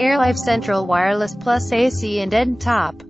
AirLive Central Wireless Plus AC and N.Top.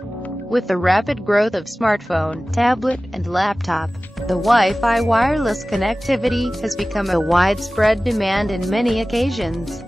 With the rapid growth of smartphone, tablet, and laptop, the Wi-Fi wireless connectivity has become a widespread demand in many occasions.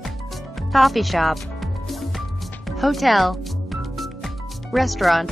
Coffee shop, hotel, restaurant,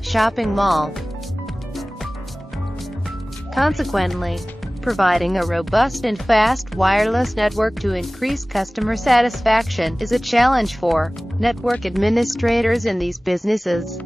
shopping mall. Consequently, providing a robust and fast wireless network to increase customer satisfaction is a challenge for network administrators in these businesses.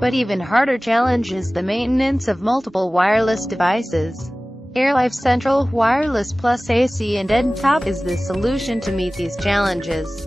But even harder challenge is the maintenance of multiple wireless devices. AirLive Central Wireless Plus AC and N.Top is the solution to meet these challenges.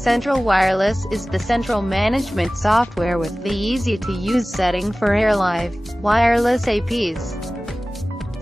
Central Wireless is the central management software with the easy-to-use setting for AirLive wireless APs.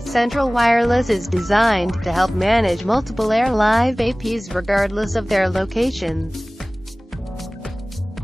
Central Wireless is designed to help manage multiple AirLive APs regardless of their locations.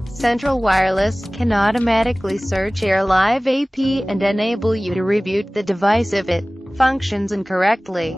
Central Wireless can automatically search AirLive AP and enable you to reboot the device if it functions incorrectly.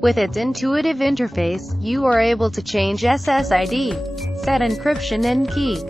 With its intuitive interface, you are able to change SSID, set encryption and key,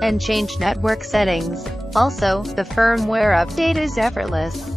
and change network settings. Also, the firmware update is effortless.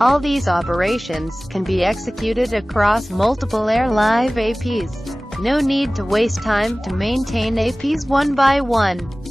All these operations can be executed across multiple AirLive APs. No need to waste time to maintain APs one by one.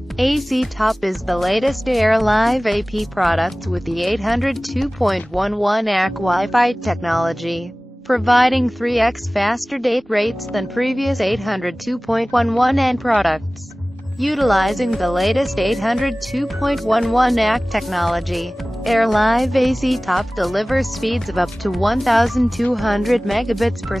AC Top is the latest AirLive AP product with the 802.11 AC Wi-Fi technology, providing 3x faster date rates than previous 802.11n products. Utilizing the latest 802.11 AC technology, AirLive AC Top delivers speeds of up to 1,200 megabits per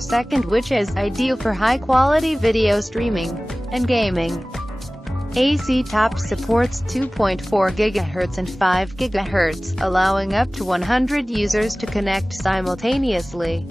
second which is ideal for high-quality video streaming and gaming. AC Top supports 2.4 GHz and 5 GHz, allowing up to 100 users to connect simultaneously.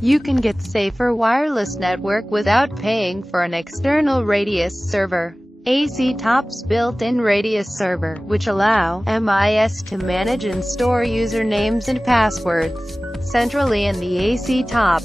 You can get safer wireless network without paying for an external Radius server. AC Top's built-in Radius server, which allow MIS to manage and store usernames and passwords centrally in the AC Top.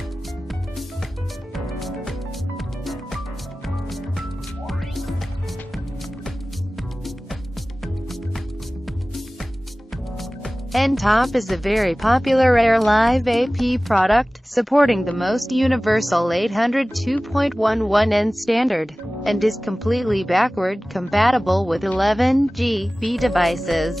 N.Top is a very popular AirLive AP product, supporting the most universal 802.11n standard, and is completely backward compatible with 11G devices.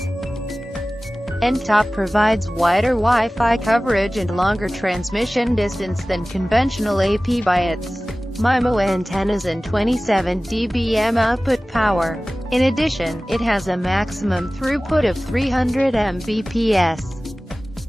N.Top provides wider Wi-Fi coverage and longer transmission distance than conventional AP by its MIMO antennas and 27 dBm output power. In addition, it has a maximum throughput of 300 Mbps.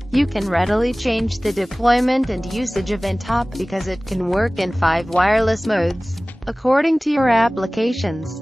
You can readily change the deployment and usage of N.Top because it can work in five wireless modes, according to your applications.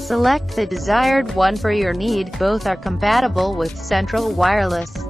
Select the desired one for your need, both are compatible with Central Wireless.